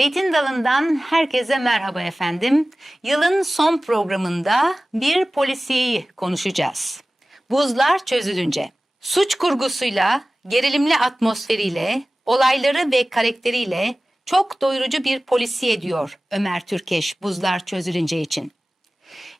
Zeytin Dalı'ndan herkese merhaba efendim. Yılın son programında bir polisiyeyi konuşacağız. Buzlar çözülünce. Suç kurgusuyla, gerilimli atmosferiyle, olayları ve karakteriyle çok doyurucu bir polisiye diyor Ömer Türkeş Buzlar Çözülünce için.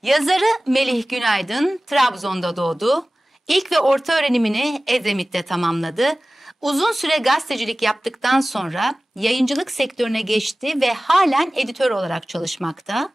Yazarı Melih Günaydın Trabzon'da doğdu. İlk ve orta öğrenimini Edremit'te tamamladı. Uzun süre gazetecilik yaptıktan sonra yayıncılık sektörüne geçti ve halen editör olarak çalışmakta.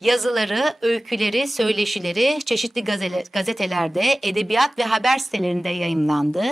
Yazıları, öyküleri, söyleşileri çeşitli gazetelerde, edebiyat ve haber sitelerinde yayımlandı.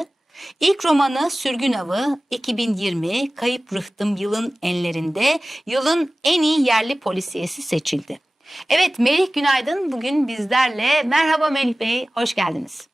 İlk romanı Sürgün Avı 2020 Kayıp Rıhtım yılın enlerinde yılın en iyi yerli polisiyesi seçildi. Evet Melih Günaydın bugün bizlerle. Merhaba Melih Bey, hoş geldiniz.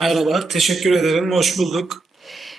Merhaba, teşekkür ederim. Hoş bulduk.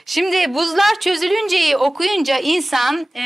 Şimdi Buzlar Çözülünce'yi okuyunca insan e,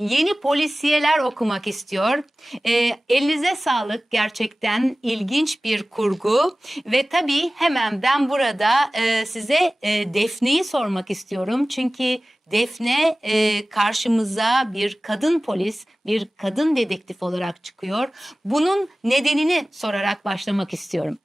yeni polisiyeler okumak istiyor. E, elinize sağlık gerçekten ilginç bir kurgu ve tabii hemen ben burada e, size e, Defne'yi sormak istiyorum. Çünkü Defne e, karşımıza bir kadın polis, bir kadın dedektif olarak çıkıyor. Bunun nedenini sorarak başlamak istiyorum.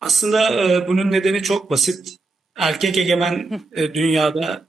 Aslında e, bunun nedeni çok basit. Erkek egemen e, dünyada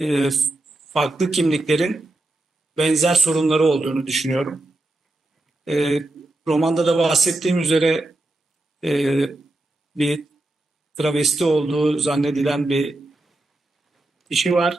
e, farklı kimliklerin benzer sorunları olduğunu düşünüyorum. E, romanda da bahsettiğim üzere e, bir travesti olduğu zannedilen bir kişi var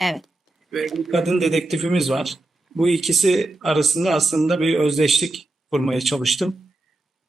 Evet. ve bir kadın dedektifimiz var. Bu ikisi arasında aslında bir özdeşlik kurmaya çalıştım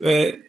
ve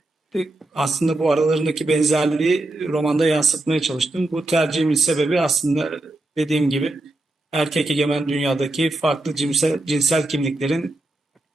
aslında bu aralarındaki benzerliği romanda yansıtmaya çalıştım. Bu tercihimin sebebi aslında dediğim gibi erkek egemen dünyadaki farklı cinsel, cinsel kimliklerin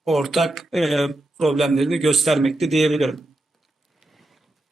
ortak e, problemlerini göstermekte diyebilirim.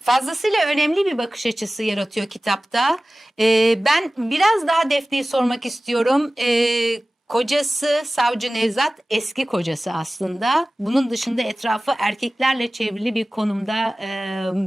Fazlasıyla önemli bir bakış açısı yaratıyor kitapta. Ee, ben biraz daha Defne'yi sormak istiyorum. Ee, kocası Savcı Nevzat eski kocası aslında. Bunun dışında etrafı erkeklerle çevrili bir konumda e,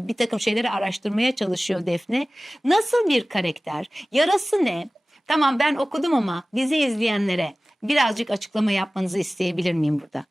bir takım şeyleri araştırmaya çalışıyor Defne. Nasıl bir karakter? Yarası ne? Tamam ben okudum ama bizi izleyenlere birazcık açıklama yapmanızı isteyebilir miyim burada?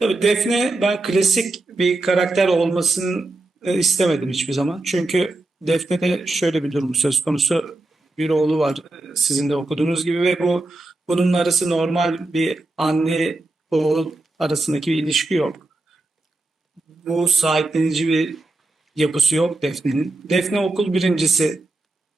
Tabii Defne ben klasik bir karakter olmasını e, istemedim hiçbir zaman. Çünkü Defne'de şöyle bir durum söz konusu. Bir oğlu var sizin de okuduğunuz gibi ve bu bunun arası normal bir anne oğul arasındaki bir ilişki yok. Bu sahiplenici bir yapısı yok Defne'nin. Defne okul birincisi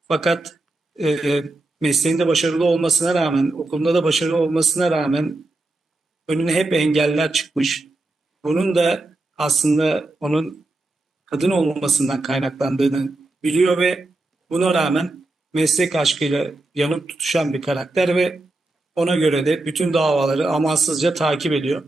fakat e, mesleğinde başarılı olmasına rağmen, okulunda da başarılı olmasına rağmen önüne hep engeller çıkmış. Bunun da aslında onun kadın olmamasından kaynaklandığını biliyor ve buna rağmen meslek aşkıyla yanıp tutuşan bir karakter ve ona göre de bütün davaları amansızca takip ediyor.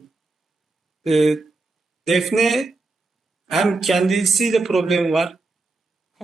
Ee, Defne hem kendisiyle problemi var.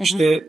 İşte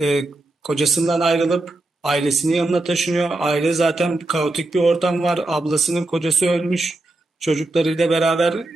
e, kocasından ayrılıp ailesinin yanına taşınıyor. Aile zaten kaotik bir ortam var. Ablasının kocası ölmüş. Çocuklarıyla beraber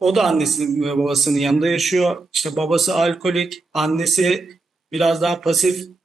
o da annesinin ve babasının yanında yaşıyor. İşte babası alkolik, annesi biraz daha pasif.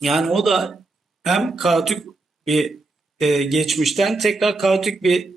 Yani o da hem kaotik bir e, geçmişten tekrar kaotik bir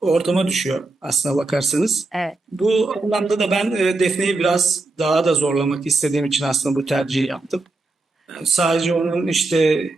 ortama düşüyor aslına bakarsanız. Evet. Bu anlamda da ben e, Defne'yi biraz daha da zorlamak istediğim için aslında bu tercihi yaptım. Yani sadece onun işte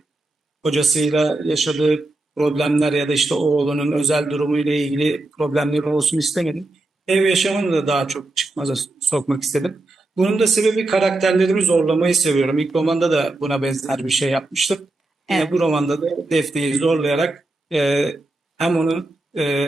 kocasıyla yaşadığı problemler ya da işte oğlunun özel durumuyla ilgili problemleri olsun istemedim. Ev yaşamını da daha çok çıkmaza sokmak istedim. Bunun da sebebi karakterlerimi zorlamayı seviyorum. İlk romanda da buna benzer bir şey yapmıştım. Yine Evet. bu romanda da Defne'yi zorlayarak e, hem onun e,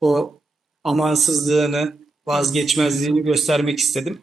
o amansızlığını, vazgeçmezliğini göstermek istedim.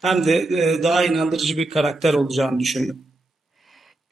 Hem de e, daha inandırıcı bir karakter olacağını düşündüm.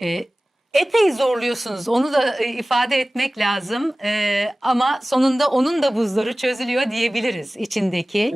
E, epey zorluyorsunuz. Onu da e, ifade etmek lazım. E, ama sonunda onun da buzları çözülüyor diyebiliriz içindeki.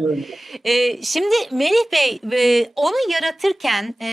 E, şimdi Melih Bey e, onu yaratırken e,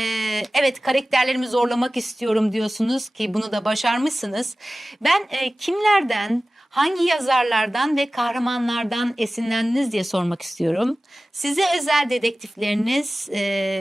evet karakterlerimi zorlamak istiyorum diyorsunuz ki bunu da başarmışsınız. Ben e, kimlerden hangi yazarlardan ve kahramanlardan esinlendiniz diye sormak istiyorum. Size özel dedektifleriniz e,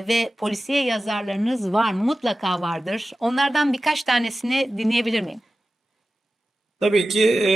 ve polisiye yazarlarınız var mı? Mutlaka vardır. Onlardan birkaç tanesini dinleyebilir miyim? Tabii ki e,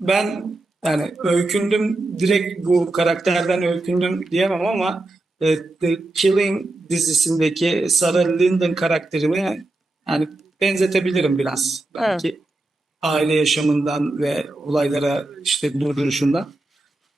ben yani öykündüm direkt bu karakterden öykündüm diyemem ama e, The Killing dizisindeki Sarah Lyndon karakterimi yani benzetebilirim biraz belki aile yaşamından ve olaylara işte durduruşundan.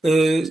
E,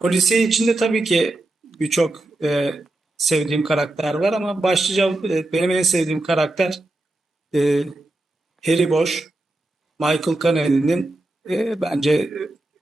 polisiye içinde tabii ki birçok e, sevdiğim karakter var ama başlıca e, benim en sevdiğim karakter e, Harry Bosch. Michael Connelly'nin e, bence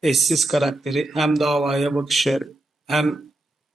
eşsiz karakteri hem davaya bakışı hem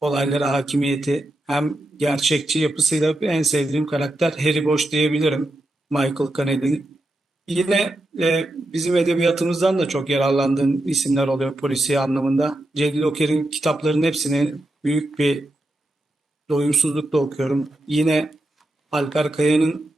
olaylara hakimiyeti hem gerçekçi yapısıyla en sevdiğim karakter Harry Bosch diyebilirim Michael Connelly'nin. Yine e, bizim edebiyatımızdan da çok yararlandığım isimler oluyor polisiye anlamında. Celil Oker'in kitaplarının hepsini büyük bir doyumsuzlukla okuyorum. Yine Alper Kaya'nın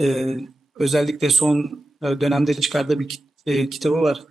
e, özellikle son e, dönemde çıkardığı bir e, kitabı var.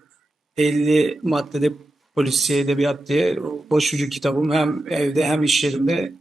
50 maddede polisiye edebiyat diye başucu kitabım hem evde hem iş yerimde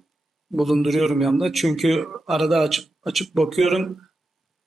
bulunduruyorum yanımda. Çünkü arada açıp açıp bakıyorum.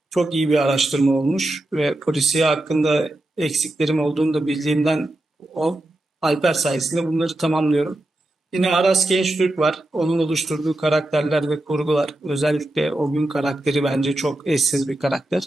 Çok iyi bir araştırma olmuş ve polisiye hakkında eksiklerim olduğunu da bildiğimden o Alper sayesinde bunları tamamlıyorum. Yine Aras Gençtürk var. Onun oluşturduğu karakterler ve kurgular. Özellikle o gün karakteri bence çok eşsiz bir karakter.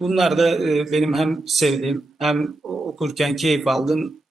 Bunlar da e, benim hem sevdiğim hem okurken keyif aldığım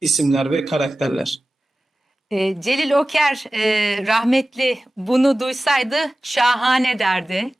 isimler ve karakterler. E, Celil Oker e, rahmetli bunu duysaydı şahane derdi.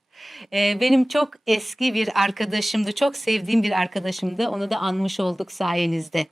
E, benim çok eski bir arkadaşımdı, çok sevdiğim bir arkadaşımdı. Onu da anmış olduk sayenizde.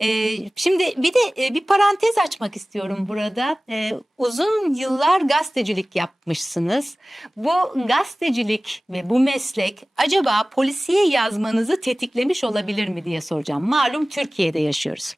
E, şimdi bir de e, bir parantez açmak istiyorum burada. E, uzun yıllar gazetecilik yapmışsınız. Bu gazetecilik ve bu meslek acaba polisiye yazmanızı tetiklemiş olabilir mi diye soracağım. Malum Türkiye'de yaşıyoruz.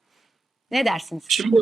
Ne dersiniz? Şimdi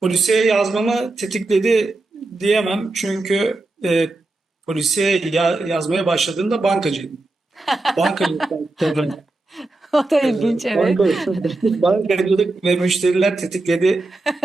polisiye yazmama tetikledi diyemem çünkü e, polisiye ya- yazmaya başladığımda bankacıydım. Bankacılıktan sonra O da ilginç evet. Banka- Bankacılık ve müşteriler tetikledi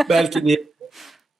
belki diye.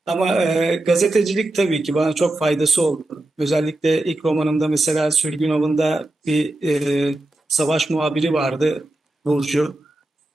Ama e, gazetecilik tabii ki bana çok faydası oldu. Özellikle ilk romanımda mesela Sürgün Avı'nda bir e, savaş muhabiri vardı Burcu.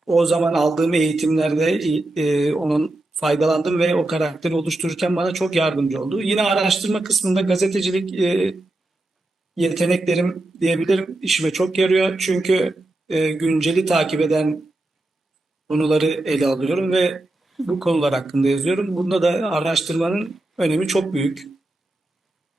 O zaman aldığım eğitimlerde e, onun faydalandım ve o karakteri oluştururken bana çok yardımcı oldu. Yine araştırma kısmında gazetecilik e, yeteneklerim diyebilirim işime çok yarıyor. Çünkü e, günceli takip eden konuları ele alıyorum ve bu konular hakkında yazıyorum. Bunda da araştırmanın önemi çok büyük.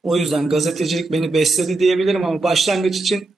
O yüzden gazetecilik beni besledi diyebilirim ama başlangıç için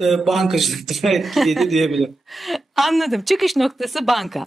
e, bankacılıkta etkiledi diyebilirim. Anladım. Çıkış noktası banka.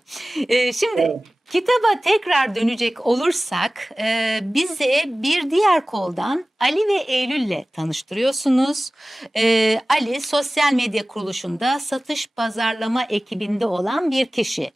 Ee, şimdi Evet. Kitaba tekrar dönecek olursak e, bizi bir diğer koldan Ali ve Eylül'le tanıştırıyorsunuz. Ee, Ali sosyal medya kuruluşunda satış pazarlama ekibinde olan bir kişi.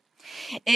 Ee,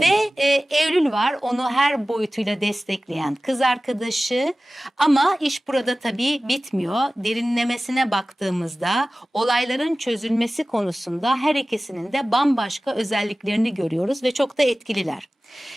ve e, Eylül var onu her boyutuyla destekleyen kız arkadaşı ama iş burada tabii bitmiyor. Derinlemesine baktığımızda olayların çözülmesi konusunda her ikisinin de bambaşka özelliklerini görüyoruz ve çok da etkililer.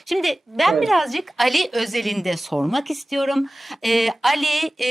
Şimdi ben Evet. birazcık Ali özelinde sormak istiyorum. Ee, Ali e,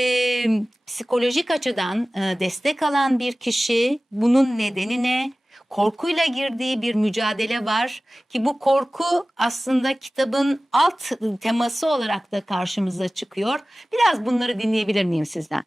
psikolojik açıdan e, destek alan bir kişi. Bunun nedeni ne? Korkuyla girdiği bir mücadele var ki bu korku aslında kitabın alt teması olarak da karşımıza çıkıyor. Biraz bunları dinleyebilir miyim sizden?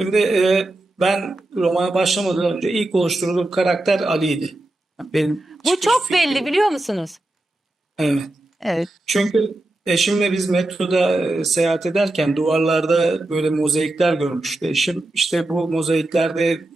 Şimdi e, ben romana başlamadan önce ilk oluşturduğum karakter Ali'ydi. Benim Bu çok fikrim. belli biliyor musunuz? Evet. Evet. Çünkü eşimle biz metroda e, seyahat ederken duvarlarda böyle mozaikler görmüştü eşim. İşte bu mozaiklerde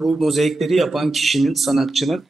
bu mozaikleri yapan kişinin, sanatçının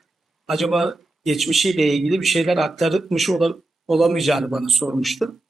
acaba geçmişiyle ilgili bir şeyler aktarmış ola- olamayacağını bana sormuştu.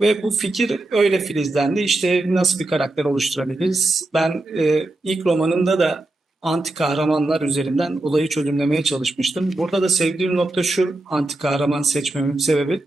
Ve bu fikir öyle filizlendi. İşte nasıl bir karakter oluşturabiliriz? Ben e, ilk romanımda da anti kahramanlar üzerinden olayı çözümlemeye çalışmıştım. Burada da sevdiğim nokta şu anti kahraman seçmemin sebebi.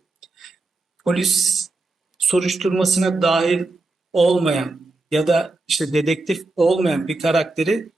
Polis soruşturmasına dahil olmayan ya da işte dedektif olmayan bir karakteri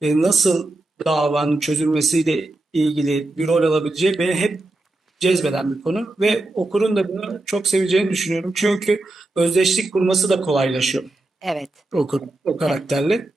e, nasıl davanın çözülmesiyle ilgili bir rol alabileceği beni hep cezbeden bir konu ve okurun da bunu çok seveceğini düşünüyorum. Çünkü özdeşlik kurması da kolaylaşıyor Evet. okur, o karakterle.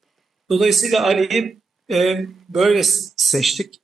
Dolayısıyla Ali'yi e, böyle seçtik.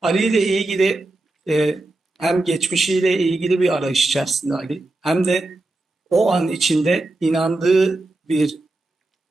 Ali ile ilgili e, hem geçmişiyle ilgili bir arayış içerisinde Ali hem de o an içinde inandığı bir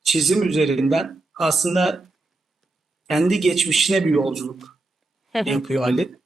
çizim üzerinden aslında kendi geçmişine bir yolculuk yapıyor Ali.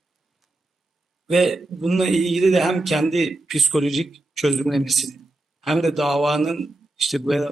Ve bununla ilgili de hem kendi psikolojik çözümlemesini hem de davanın işte böyle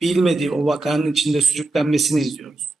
bilmediği o vakanın içinde sürüklenmesini izliyoruz.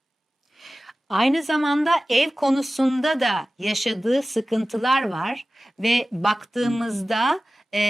Aynı zamanda ev konusunda da yaşadığı sıkıntılar var ve baktığımızda e,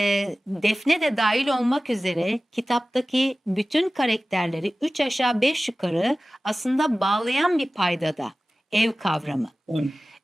Defne de dahil olmak üzere kitaptaki bütün karakterleri üç aşağı beş yukarı aslında bağlayan bir paydada ev kavramı.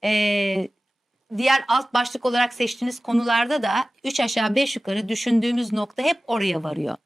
Ee, diğer alt başlık olarak seçtiğiniz konularda da üç aşağı beş yukarı düşündüğümüz nokta hep oraya varıyor.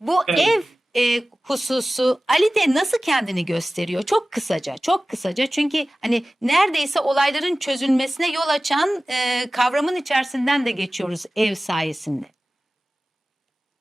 Bu Evet. ev e, hususu Ali de nasıl kendini gösteriyor? Çok kısaca, çok kısaca. Çünkü hani neredeyse olayların çözülmesine yol açan e, kavramın içerisinden de geçiyoruz ev sayesinde.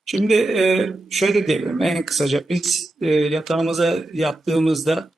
Şimdi e, şöyle diyebilirim en kısaca biz e, yatağımıza yattığımızda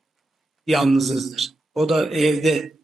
yalnızızdır. O da evde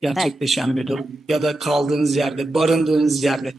gerçekleşen bir durum ya da kaldığınız yerde, barındığınız yerde.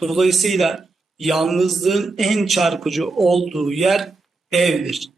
Dolayısıyla yalnızlığın en çarpıcı olduğu yer evdir.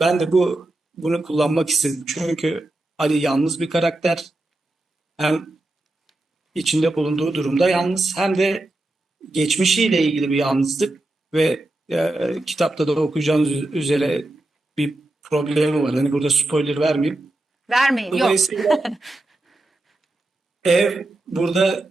Ben de bu bunu kullanmak istedim. Çünkü Ali yalnız bir karakter. Hem içinde bulunduğu durumda yalnız hem de geçmişiyle ilgili bir yalnızlık ve e, kitapta da okuyacağınız üzere bir problemi var. Hani burada spoiler vermeyeyim. Vermeyin, yok. Dolayısıyla ev burada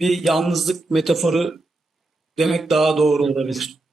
bir yalnızlık metaforu demek daha doğru olabilir.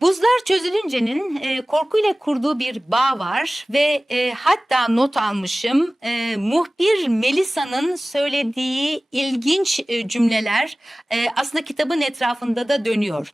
Buzlar Çözülünce'nin e, korkuyla kurduğu bir bağ var ve e, hatta not almışım e, muhbir Melisa'nın söylediği ilginç e, cümleler e, aslında kitabın etrafında da dönüyor.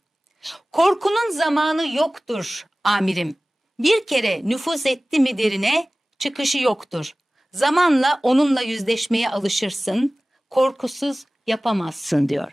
Korkunun zamanı yoktur amirim. Bir kere nüfuz etti mi derine çıkışı yoktur. Zamanla onunla yüzleşmeye alışırsın, korkusuz yapamazsın diyor.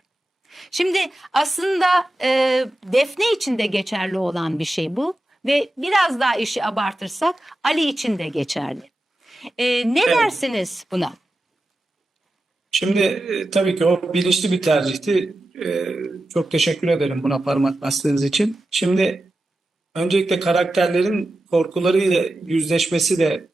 Şimdi aslında e, Defne için de geçerli olan bir şey bu ve biraz daha işi abartırsak Ali için de geçerli. E, ne Evet. dersiniz buna? Şimdi e, tabii ki o bilinçli bir tercihti. E, çok teşekkür ederim buna parmak bastığınız için. Şimdi öncelikle karakterlerin korkularıyla yüzleşmesi de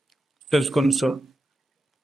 söz konusu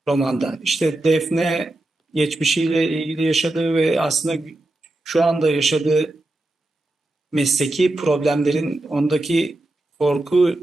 romanda. İşte Defne geçmişiyle ilgili yaşadığı ve aslında şu anda yaşadığı mesleki problemlerin ondaki korku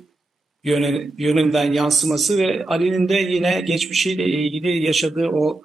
yönünden yansıması ve Ali'nin de yine geçmişiyle ilgili yaşadığı o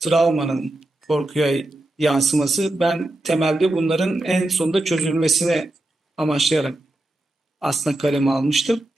travmanın korkuya yansıması ben temelde bunların en sonunda çözülmesine amaçlayarak aslında kaleme almıştım.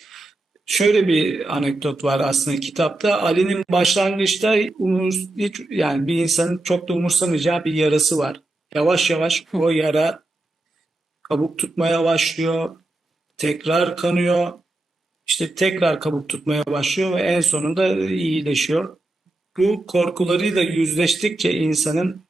Şöyle bir anekdot var aslında kitapta. Ali'nin başlangıçta umur, hiç, yani bir insanın çok da umursamayacağı bir yarası var. Yavaş yavaş o yara kabuk tutmaya başlıyor. Tekrar kanıyor. İşte tekrar kabuk tutmaya başlıyor ve en sonunda iyileşiyor. Bu korkularıyla yüzleştikçe insanın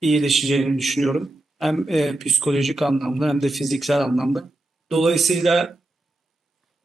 iyileşeceğini düşünüyorum. Hem e, psikolojik anlamda hem de fiziksel anlamda. Dolayısıyla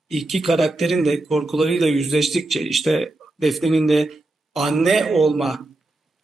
iki karakterin de korkularıyla yüzleştikçe işte Defne'nin de anne olma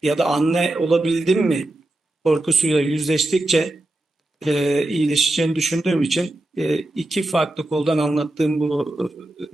ya da anne olabildim mi korkusuyla yüzleştikçe e, iyileşeceğini düşündüğüm için e, iki farklı koldan anlattığım bu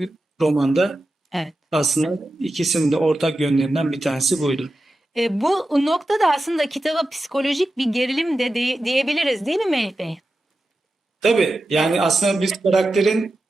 e, romanda Evet. aslında ikisinin de ortak yönlerinden bir tanesi buydu. E, bu noktada aslında kitaba psikolojik bir gerilim de, de- diyebiliriz değil mi Melih Bey? Tabii yani aslında biz karakterin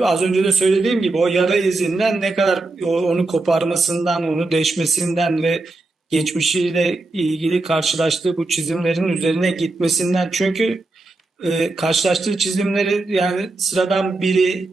az önce de söylediğim gibi o yara izinden ne kadar onu koparmasından, onu deşmesinden ve geçmişiyle ilgili karşılaştığı bu çizimlerin üzerine gitmesinden çünkü e, karşılaştığı çizimleri yani sıradan biri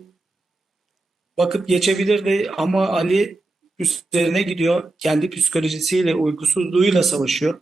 bakıp geçebilirdi ama Ali üzerine gidiyor. Kendi psikolojisiyle, uykusuzluğuyla savaşıyor.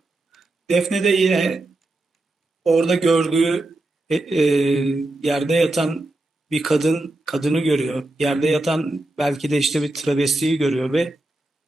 Defne de yine orada gördüğü e, e, yerde yatan bir kadın kadını görüyor. Yerde yatan belki de işte bir travestiyi görüyor ve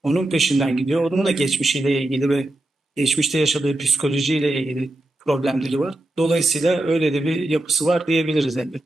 onun peşinden gidiyor. Onun da geçmişiyle ilgili ve geçmişte yaşadığı psikolojiyle ilgili problemleri var. Dolayısıyla öyle de bir yapısı var diyebiliriz elbette.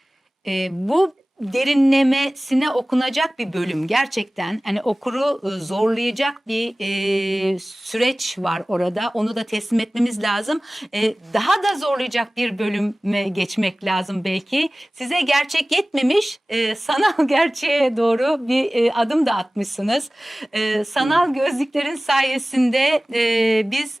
E, bu derinlemesine okunacak bir bölüm. Gerçekten hani okuru e, zorlayacak bir e, süreç var orada. Onu da teslim etmemiz lazım. E, daha da zorlayacak bir bölüme geçmek lazım belki. Size gerçek yetmemiş e, sanal gerçeğe doğru bir e, adım da atmışsınız. E, sanal gözlüklerin sayesinde e, biz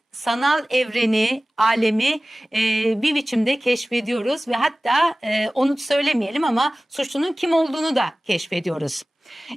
sanal evreni, alemi e, bir biçimde keşfediyoruz ve hatta e, onu söylemeyelim ama suçlunun kim olduğunu da keşfediyoruz.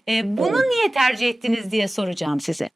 E, bunu Evet. niye tercih ettiniz diye soracağım size.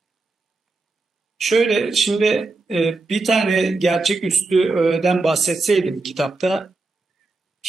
Şöyle şimdi e, bir tane gerçeküstü öğeden bahsetseydim kitapta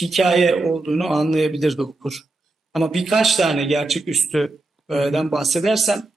hikaye olduğunu anlayabilirdi okur. Ama birkaç tane gerçeküstü öğeden bahsedersem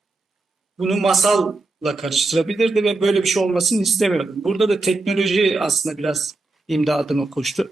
bunu masalla karıştırabilirdi ve böyle bir şey olmasını istemiyordum. Burada da teknoloji aslında biraz imdadıma koştu.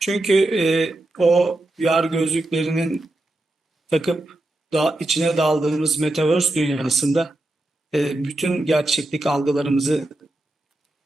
Çünkü e, o VR gözlüklerinin takıp da içine daldığımız metaverse dünyasında e, bütün gerçeklik algılarımızı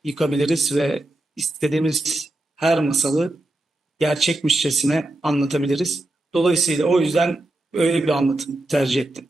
yıkabiliriz ve istediğimiz her masalı gerçekmişçesine anlatabiliriz. Dolayısıyla o yüzden öyle bir anlatım tercih ettim.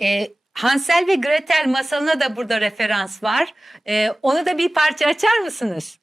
E, Hansel ve Gretel masalına da burada referans var. E, onu da bir parça açar mısınız?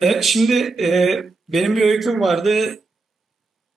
Evet, şimdi e, benim bir öyküm vardı.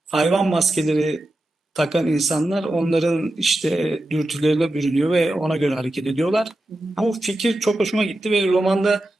Hayvan maskeleri takan insanlar onların işte dürtülerine bürünüyor ve ona göre hareket ediyorlar. Bu fikir çok hoşuma gitti ve romanda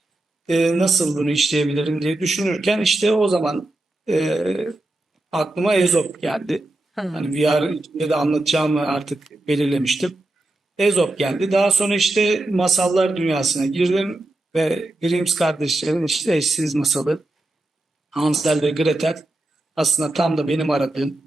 e, nasıl bunu işleyebilirim diye düşünürken işte o zaman e, aklıma Ezop geldi. Hani VR içinde de anlatacağımı artık belirlemiştim. Ezop geldi. Daha sonra işte masallar dünyasına girdim ve Grimm's kardeşlerin işte eşsiz masalı Hansel ve Gretel aslında tam da benim aradığım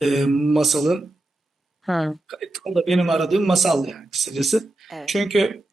e, masalın tam da benim aradığım masal yani kısacası. Evet. Çünkü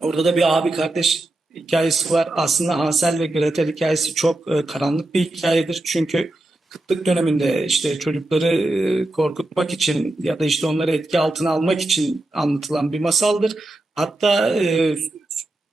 orada da bir abi kardeş hikayesi var. Aslında Hansel ve Gretel hikayesi çok e, karanlık bir hikayedir. Çünkü kıtlık döneminde işte çocukları e, korkutmak için ya da işte onları etki altına almak için anlatılan bir masaldır. Hatta e,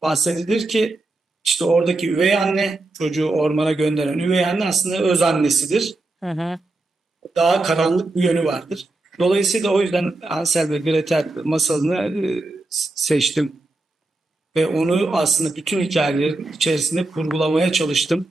bahsedilir ki işte oradaki üvey anne çocuğu ormana gönderen üvey anne aslında öz annesidir Hı hı. daha karanlık bir yönü vardır. Dolayısıyla o yüzden Hansel ve Gretel masalını e, seçtim. Ve onu aslında bütün hikayelerin içerisinde kurgulamaya çalıştım.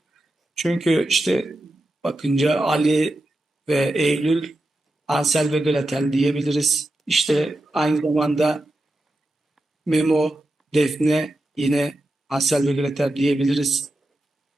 Çünkü işte bakınca Ali ve Eylül Hansel ve Gretel diyebiliriz. İşte aynı zamanda Memo, Defne yine Hansel ve Gretel diyebiliriz.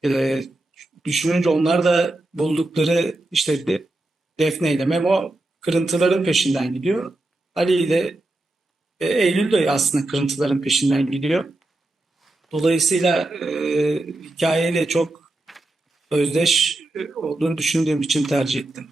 Ee, düşününce onlar da buldukları işte de, Defne ile Memo kırıntıların peşinden gidiyor. Ali ile e, Eylül de aslında kırıntıların peşinden gidiyor. Dolayısıyla e, hikayeyle çok özdeş e, olduğunu düşündüğüm için tercih ettim.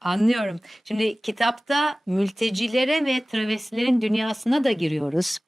Anlıyorum. Şimdi kitapta mültecilere ve travestilerin dünyasına da giriyoruz.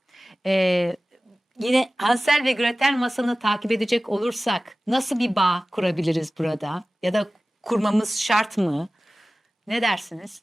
Ee, yine Hansel ve Gretel masalını takip edecek olursak nasıl bir bağ kurabiliriz burada? Ya da kurmamız şart mı? Ne dersiniz?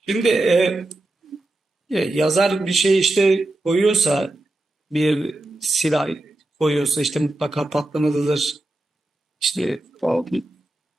Şimdi e, e, yazar bir şey işte koyuyorsa bir silah koyuyorsa işte mutlaka patlamalıdır. İşte o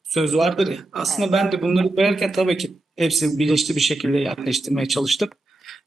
söz vardır ya. Aslında ben de bunları koyarken tabii ki hepsini bilinçli bir şekilde yerleştirmeye çalıştım.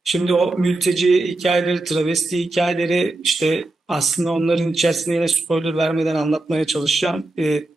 Şimdi o mülteci hikayeleri, travesti hikayeleri işte aslında onların içerisinde yine spoiler vermeden anlatmaya çalışacağım. E,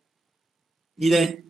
yine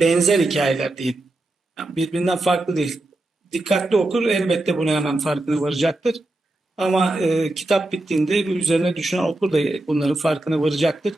benzer hikayeler diyeyim. Yani birbirinden farklı değil. Dikkatli okur elbette bunu hemen farkına varacaktır. Ama e, kitap bittiğinde üzerine düşünen okur da bunların farkına varacaktır.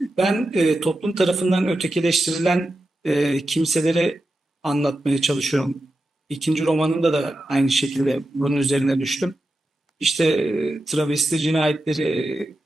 Ben e, toplum tarafından ötekileştirilen e, kimseleri anlatmaya çalışıyorum. İkinci romanımda da aynı şekilde bunun üzerine düştüm. İşte e, travesti cinayetleri,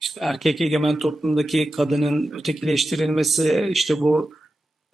işte erkek egemen toplumdaki kadının ötekileştirilmesi, işte bu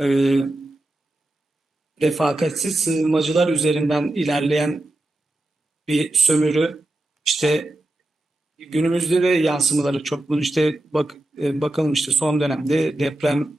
e, refakatsiz sığınmacılar üzerinden ilerleyen bir sömürü, işte günümüzde de yansımaları çok. Bunu işte bak e, bakalım işte son dönemde deprem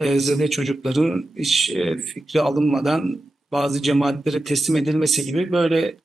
e, zede çocukların hiç e, fikri alınmadan bazı cemaatlere teslim edilmesi gibi böyle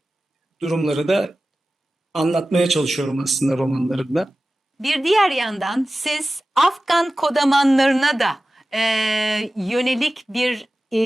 durumları da anlatmaya çalışıyorum aslında romanlarımda. Bir diğer yandan siz Afgan kodamanlarına da e, yönelik bir e,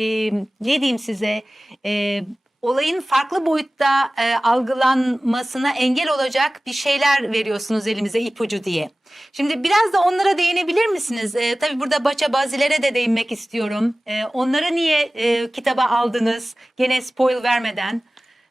ne diyeyim size e, olayın farklı boyutta e, algılanmasına engel olacak bir şeyler veriyorsunuz elimize ipucu diye. Şimdi biraz da onlara değinebilir misiniz? E, tabii burada Baça Bazilere de değinmek istiyorum. E, onları niye e, kitaba aldınız? Gene spoil vermeden.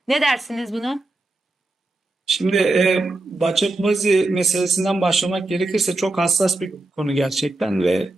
Ne dersiniz bunu? Şimdi e, Bahçekbazi meselesinden başlamak gerekirse çok hassas bir konu gerçekten ve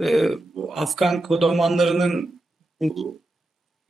e, Afgan kodamanlarının bu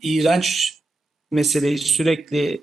iğrenç meseleyi sürekli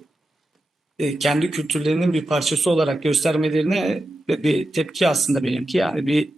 e, kendi kültürlerinin bir parçası olarak göstermelerine bir tepki aslında benimki. Yani bir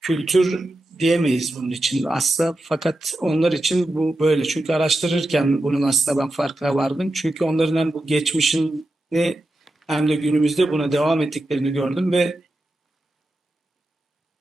kültür diyemeyiz bunun için aslında. Fakat onlar için bu böyle. Çünkü araştırırken bunun aslında ben farkına vardım. Çünkü onların hem bu geçmişini hem de günümüzde buna devam ettiklerini gördüm ve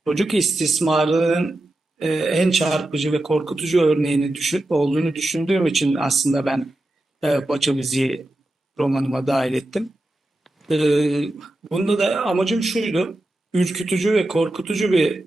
çocuk istismarının e, en çarpıcı ve korkutucu örneğini düşün, olduğunu düşündüğüm için aslında ben e, Baçavizi'yi romanıma dahil ettim. E, bunda da amacım şuydu. Ürkütücü ve korkutucu bir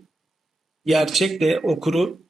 gerçekle okuru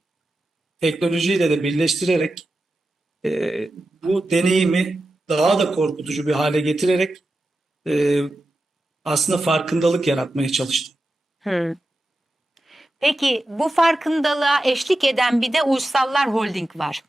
teknolojiyle de birleştirerek e, bu deneyimi daha da korkutucu bir hale getirerek e, aslında farkındalık yaratmaya çalıştım. Peki bu farkındalığa eşlik eden bir de Uysallar Holding var.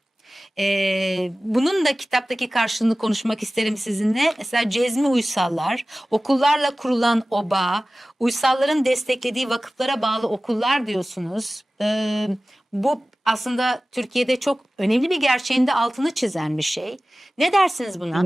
Ee, bunun da kitaptaki karşılığını konuşmak isterim sizinle. Mesela Cezmi Uysallar, okullarla kurulan o bağ, Uysalların desteklediği vakıflara bağlı okullar diyorsunuz. Ee, bu aslında Türkiye'de çok önemli bir gerçeğin de altını çizen bir şey. Ne dersiniz buna?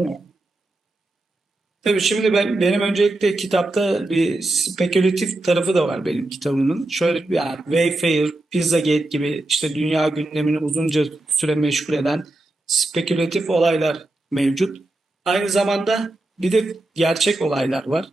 Tabii şimdi ben benim öncelikle kitapta bir spekülatif tarafı da var benim kitabımın. Şöyle bir yani Wayfair, Pizzagate gibi işte dünya gündemini uzunca süre meşgul eden spekülatif olaylar mevcut. Aynı zamanda bir de gerçek olaylar var.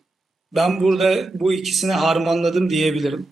Ben burada bu ikisini harmanladım diyebilirim.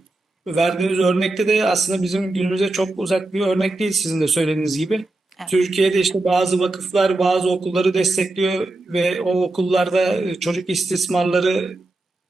Verdiğiniz örnekte de aslında bizim günümüze çok uzak bir örnek değil sizin de söylediğiniz gibi. Türkiye'de işte bazı vakıflar bazı okulları destekliyor ve o okullarda çocuk istismarları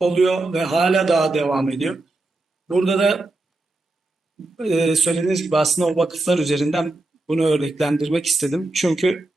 oluyor ve hala daha devam ediyor. Burada da e, söylediğiniz gibi aslında o vakıflar üzerinden bunu örneklendirmek istedim. Çünkü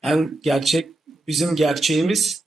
hem gerçek bizim gerçeğimiz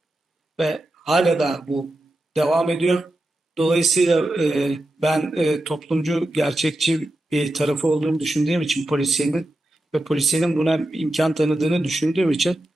ve hala da bu devam ediyor. Dolayısıyla e, ben e, toplumcu, gerçekçi bir tarafı olduğunu düşündüğüm için polisiyenin ve polisiyenin buna imkan tanıdığını düşündüğüm için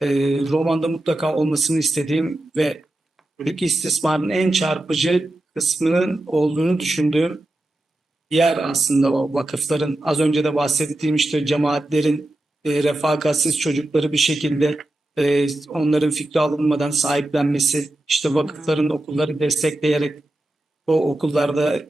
e, romanda mutlaka olmasını istediğim ve çocuk istismarının en çarpıcı kısmının olduğunu düşündüğüm yer aslında o vakıfların. Az önce de bahsettiğim işte cemaatlerin e, refakatsiz çocukları bir şekilde e, onların fikri alınmadan sahiplenmesi, işte vakıfların okulları destekleyerek o okullarda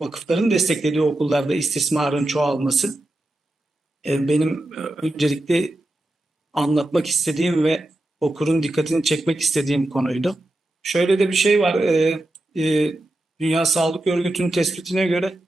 vakıfların desteklediği okullarda istismarın çoğalması benim e, öncelikle anlatmak istediğim ve okurun dikkatini çekmek istediğim konuydu. Şöyle de bir şey var. e, e, Dünya Sağlık Örgütü'nün tespitine göre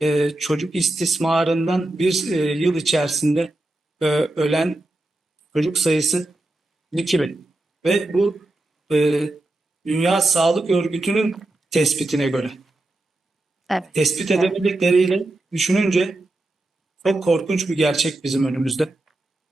e, çocuk istismarından bir e, yıl içerisinde e, ölen çocuk sayısı 2000 ve bu e, Dünya Sağlık Örgütü'nün tespitine göre. Evet. Tespit edebildikleriyle düşününce çok korkunç bir gerçek bizim önümüzde.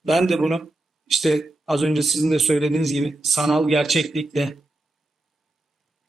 Ben de bunu işte az önce sizin de söylediğiniz gibi sanal gerçeklikle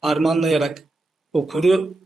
armanlayarak okuru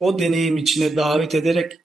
o deneyim içine davet ederek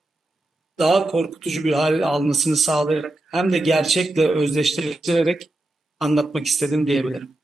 daha korkutucu bir hal almasını sağlayarak hem de gerçekle özdeşleştirerek anlatmak istedim diyebilirim.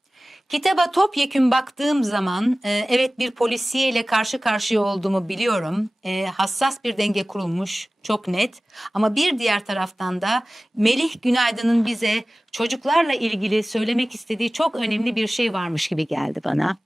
Kitaba topyekün baktığım zaman e, evet bir polisiye ile karşı karşıya olduğumu biliyorum. E, hassas bir denge kurulmuş çok net ama bir diğer taraftan da Melih Günaydın'ın bize çocuklarla ilgili söylemek istediği çok önemli bir şey varmış gibi geldi bana.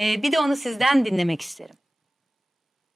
E, bir de onu sizden dinlemek isterim.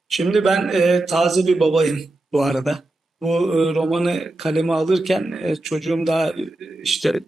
Şimdi ben e, taze bir babayım bu arada. Bu e, romanı kaleme alırken e, çocuğum daha e, işte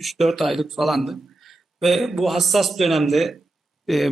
3-4 aylık falandı. Ve bu hassas dönemde e,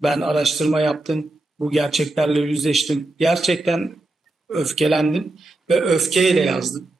ben araştırma yaptım. Bu gerçeklerle yüzleştim. Gerçekten öfkelendim ve öfkeyle yazdım.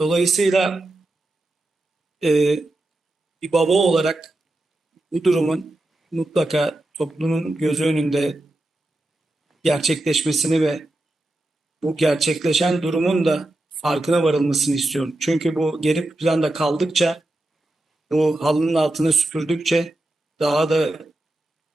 Dolayısıyla e, bir baba olarak bu durumun mutlaka toplumun gözü önünde gerçekleşmesini ve bu gerçekleşen durumun da farkına varılmasını istiyorum. Çünkü bu geri planda kaldıkça, bu halının altına süpürdükçe daha da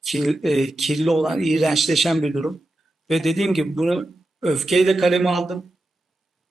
kir- e, kirli olan, iğrençleşen bir durum. Ve dediğim gibi bunu öfkeyle kaleme aldım.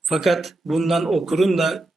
Fakat bundan okurun da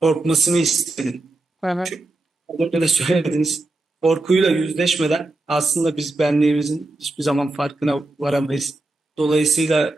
korkmasını istedim. Çünkü az önce de söylediniz. Korkuyla yüzleşmeden aslında biz benliğimizin hiçbir zaman farkına varamayız. Dolayısıyla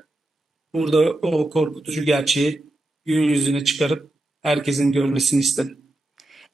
burada o korkutucu gerçeği gün yüzüne çıkarıp herkesin görmesini istedim.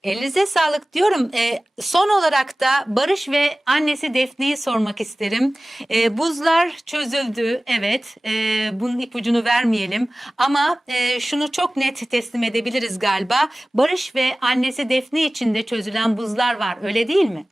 Elinize sağlık diyorum. Ee, son olarak da Barış ve annesi Defne'yi sormak isterim. Ee, buzlar çözüldü, evet. Ee, bunun ipucunu vermeyelim. Ama e, şunu çok net teslim edebiliriz galiba. Barış ve annesi Defne için de çözülen buzlar var, öyle değil mi?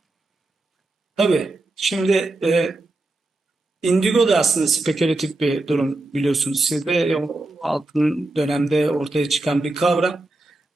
Tabii. Şimdi e, indigo da aslında spekülatif bir durum biliyorsunuz siz de o altın dönemde ortaya çıkan bir kavram.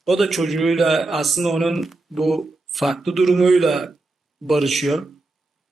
O da çocuğuyla aslında onun bu farklı durumuyla barışıyor.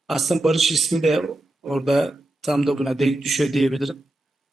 Aslında barış ismi de orada tam da buna denk düşüyor diyebilirim.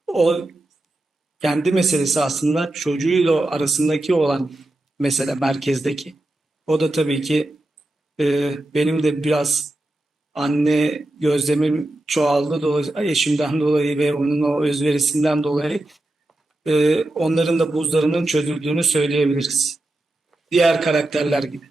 O kendi meselesi aslında çocuğuyla arasındaki olan mesele merkezdeki. O da tabii ki e, benim de biraz anne gözlemim çoğaldı dolayısıyla eşimden dolayı ve onun o özverisinden dolayı e, onların da buzlarının çözüldüğünü söyleyebiliriz. Diğer karakterler gibi.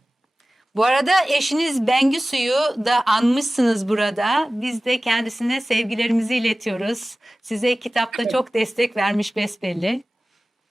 Bu arada eşiniz Bengüsu'yu da anmışsınız burada. Biz de kendisine sevgilerimizi iletiyoruz. Size kitapta çok destek vermiş besbelli.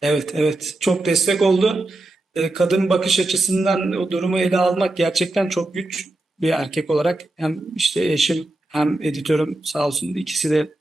Evet, evet. Çok destek oldu. E, Kadın bakış açısından o durumu ele almak gerçekten çok güç bir erkek olarak. Hem işte eşim hem editörüm sağ olsun ikisi de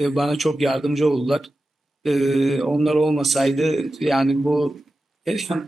bana çok yardımcı oldular. E, Onlar olmasaydı yani bu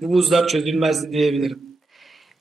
bu buzlar çözülmezdi diyebilirim.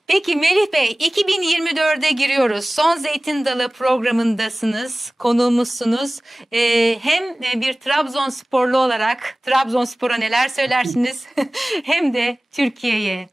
Peki Melih Bey 2024'e giriyoruz. Son Zeytin Dalı programındasınız. Konuğumuzsunuz. Ee, hem e, bir Trabzonsporlu olarak Trabzonspor'a neler söylersiniz? hem de Türkiye'ye.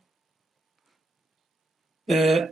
E,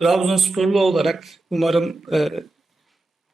Trabzonsporlu olarak umarım e,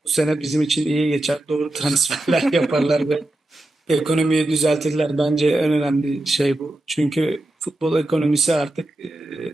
bu sene bizim için iyi geçer. Doğru transferler yaparlar ve ekonomiyi düzeltirler. Bence en önemli şey bu. Çünkü futbol ekonomisi artık e,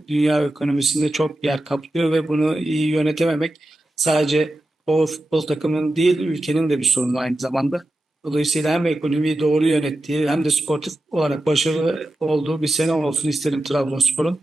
dünya ekonomisinde çok yer kaplıyor ve bunu iyi yönetememek sadece o futbol takımının değil ülkenin de bir sorunu aynı zamanda. Dolayısıyla hem ekonomiyi doğru yönettiği hem de sportif olarak başarılı olduğu bir sene olsun isterim Trabzonspor'un.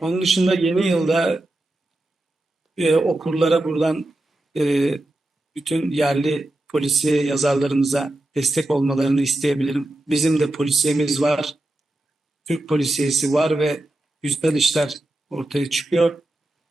Onun dışında yeni yılda e, okurlara buradan e, bütün yerli polisiye yazarlarımıza destek olmalarını isteyebilirim. Bizim de polisiyemiz var. Türk polisiyesi var ve güzel işler ortaya çıkıyor.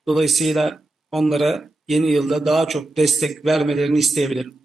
Dolayısıyla onlara yeni yılda daha çok destek vermelerini isteyebilirim.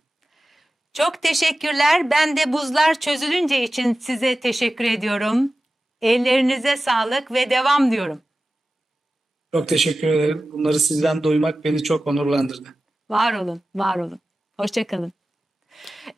Çok teşekkürler. Ben de buzlar çözülünce için size teşekkür ediyorum. Ellerinize sağlık ve devam diyorum. Çok teşekkür ederim. Bunları sizden duymak beni çok onurlandırdı. Var olun, var olun. Hoşçakalın.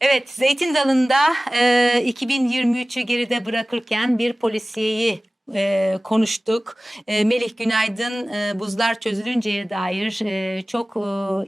Evet, Zeytin Dalı'nda e, 2023'ü geride bırakırken bir polisiyeyi e, konuştuk. E, Melih Günaydın e, buzlar çözülünceye dair e, çok e,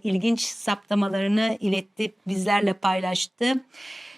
ilginç saptamalarını iletti, bizlerle paylaştı.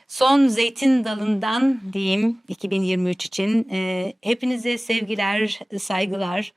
Son Zeytin Dalı'ndan diyeyim 2023 için e, hepinize sevgiler, saygılar.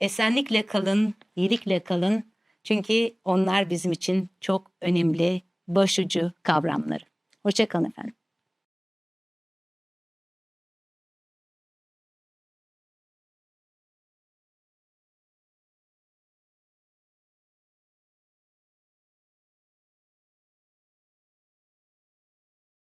Esenlikle kalın, iyilikle kalın. Çünkü onlar bizim için çok önemli başucu kavramları. Hoşçakalın efendim.